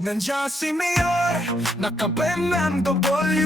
Nandiyan si Mayor, naka-BMW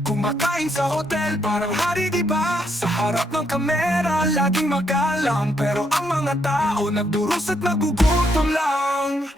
Kumakain sa hotel, parang hari diba? Sa harap ng kamera, laging magalang. Pero ang mga tao, nagdurus at nagugutom lang.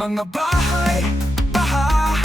Mga bahay, baha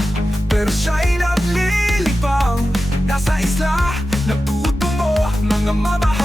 Pero siya'y naglilibang Nasa isla, nagtutungo Mga mamahalin,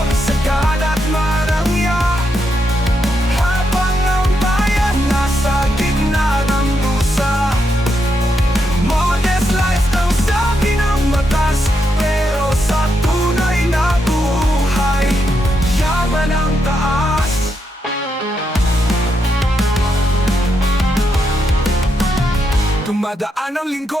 Dumadaan ang linggo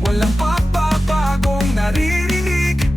Walang pagpapagong naririnig.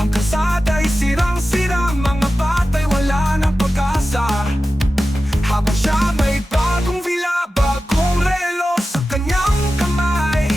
Ang kasada'y sirang-sira Mga batay wala ng pag-asa. Habang siya may bagong villa Bagong relo sa kanyang kamay.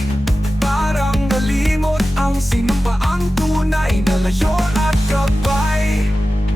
Parang nalimot ang sinumpaang tunay Na layo at gabay.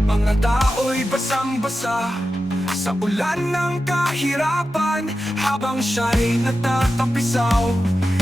Mga tao'y basang-basa Sa ulan ng kahirapan Habang siya'y natatapisaw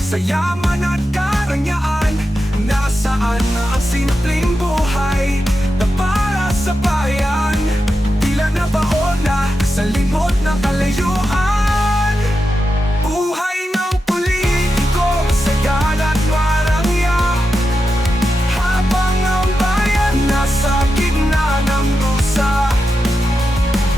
Sa yaman at karangyaan Nasaan na ang simpleng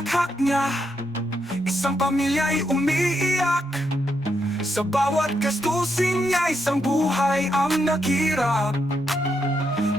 halakhak niya Isang pamilya'y umiiyak. Sa bawat gastusin niya Isang buhay ang nakirap.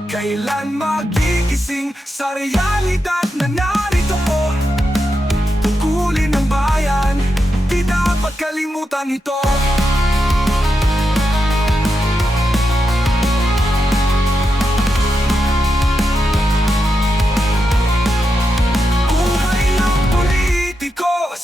Kailan magigising sa realidad na narito ko? Tungkulin ng bayan Di dapat kalimutan ito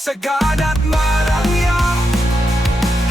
Sagad at marangya.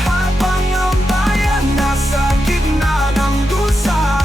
Habang ang bayan nasa gitna ng dusa.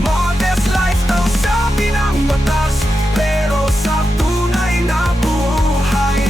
Modest life daw sabi ng batas Pero sa tunay na buhay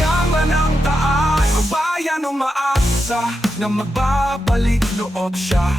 Yaman ang taas. Ang bayan umaasa Na magbabalik loob siya.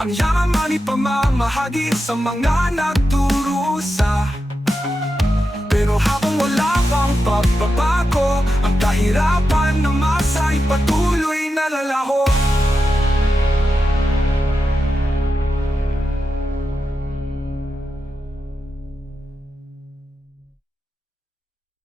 Ang yaman ipamamahagi sa mga nagturusa papako ang kahirapan.